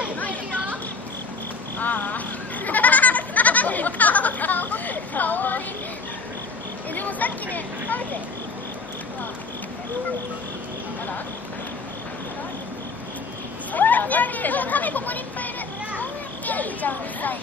あれないよあ顔顔顔えでもさっきね食べてあ。あら。ほら亀ここにいっぱいいるいいじゃんみたい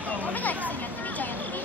食べないくせにやってみちゃうやってみ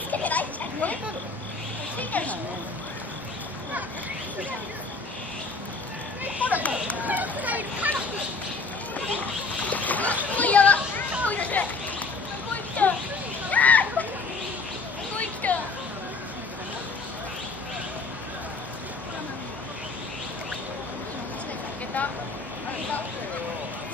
つけてないじゃんこれ取る。ついてるのね。ほらほらおいやばおい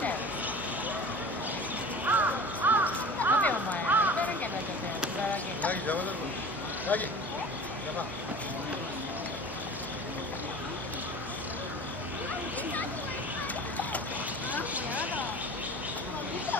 し可以来吧啊虎牙的好一个